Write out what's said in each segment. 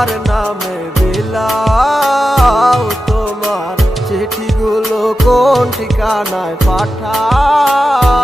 তোমার নামে বিলাও তোমার চিঠিগুলো কোন ঠিকানায় পাঠাও?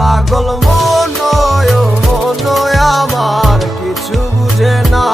পাগল মনয় মনয় আমার কিছু বুঝে না।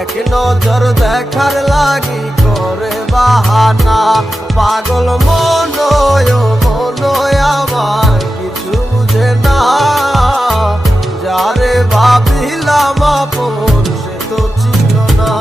এক নজর দেখার লাগি করে বাহানা। পাগল মনয় মনয় আমার কিছু বুঝে না। যারে ভাবিলাম আপন, সে তো ছিল না।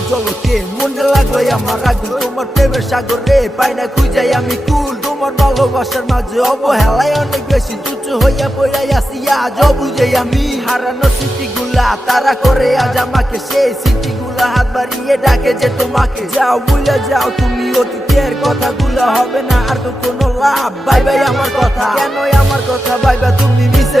জগতে মনে লাগল আমার আগুন তোমার প্রেমের সাগরে পাই না খুঁজাই আমি কুল। তোমার ভালোবাসার মাঝে অবহেলায় অনেক বেশি তুচ্ছ হইয়া পড়াই আসি আজ বুঝে আমি হারানো স্মৃতিগুলা। তারা করে আজ আমাকে সেই স্মৃতিগুলা হাত বাড়িয়ে ডাকে যে তোমাকে। যাও ভুলে যাও তুমি অতীতের কথাগুলা, হবে না আর তো কোনো লাভ। বাই বাই আমার কথা। কেন আমার কথা? ভাইবা তুমি মিশে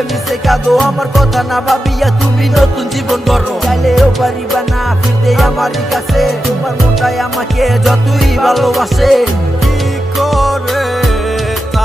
মিশে কাঁদো। আমার কথা না ভাবিয়া তুমি নতুন জীবন গড়ো। চাইলেও পারিবা না ফিরতে আমারই কাছে। তোমার মনটাই আমাকে যতই ভালোবাসে।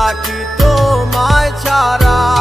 থাকি তোমায় ছাড়া।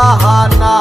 বাহানা,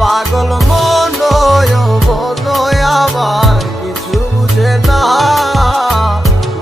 পাগল মনয় মনয় আমার কিছু বুঝে না।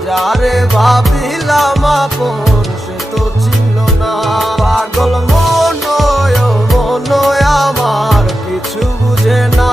যারে ভাবিলাম আপন, সে তো ছিল না। পাগল মনয় মনয় আমার কিছু বুঝে না।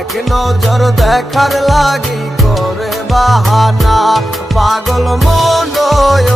এক নজর দেখার লাগি করে বাহানা, পাগল মনয়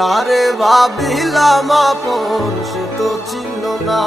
যারে ভাবিলাম আপন সে তো ছিল না।